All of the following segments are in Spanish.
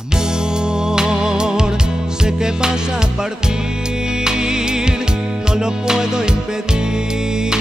Amor, sé que vas a partir, no lo puedo impedir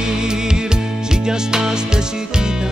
si ya estás decidida.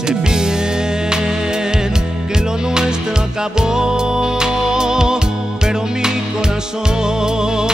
Sé bien que lo nuestro acabó, pero mi corazón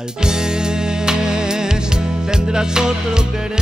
Tal tendrás otro querer.